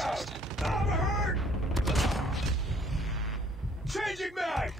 Hardpoint Target down! contested. I'm hurt! Changing mag!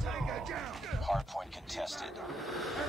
Tango down! Hardpoint contested.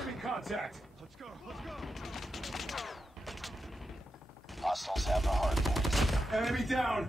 Enemy contact! Let's go, let's go! Hostiles have the hardpoint. Enemy down!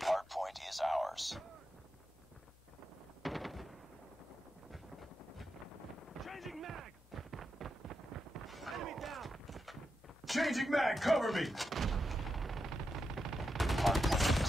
Hardpoint is ours. Changing mag! Enemy down! Changing mag, cover me!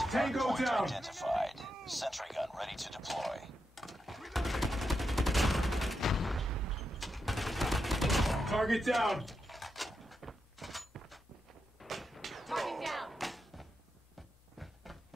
Hardpoint, Tango hardpoint down. identified. Sentry gun ready to deploy. Target down! Target down.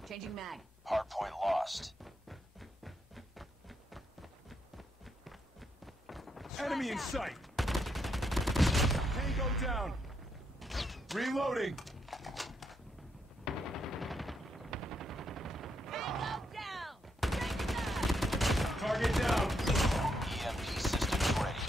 Changing mag. Hardpoint lost. Enemy in sight! Tango down! Reloading! Tango down. Changing mag. Target down! EMP systems ready.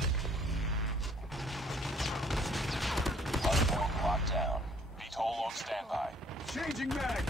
Hardpoint locked down. VTOL on standby. Changing mag!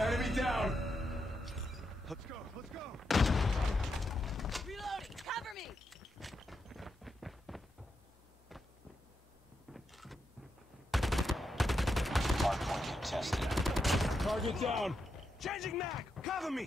Enemy down! Let's go, let's go! Reloading. Cover me. Hardpoint contested. Target down! Changing mag! Cover me!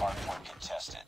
Hardpoint contested.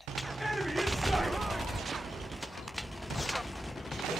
Enemy in sight!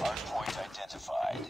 Hardpoint identified.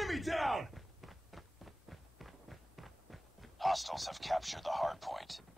Enemy down! Hostiles have captured the hardpoint. I'm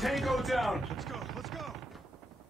Tango down! Let's go, let's go!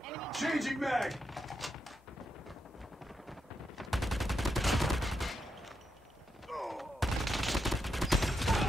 Enemy Changing mag!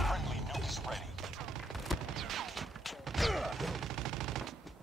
Friendly nuke is ready.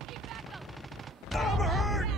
Get back up. I'm hurt!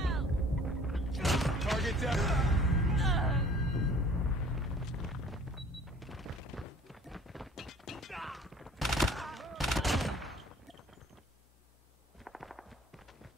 Down. Target down!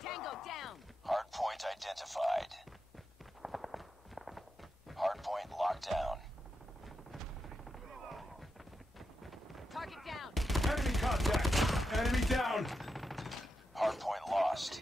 Tango down. Hardpoint identified. Hardpoint locked down. Target down. Enemy contact! Enemy down! Hardpoint lost.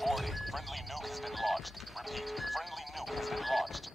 Warning, friendly nuke has been launched. Repeat, friendly nuke has been launched.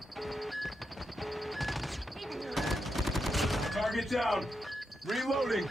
Target down! Reloading!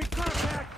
Enemy contact!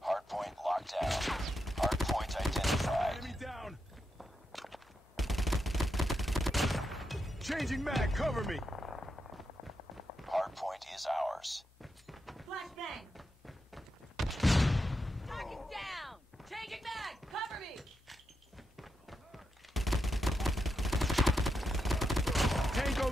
Hardpoint locked down. Hardpoint identified. Enemy down! Changing mag, cover me!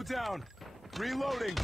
ammo down. Reloading.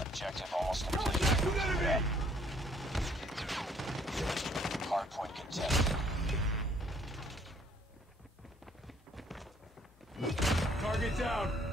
Objective almost complete. Hardpoint contested. Target down.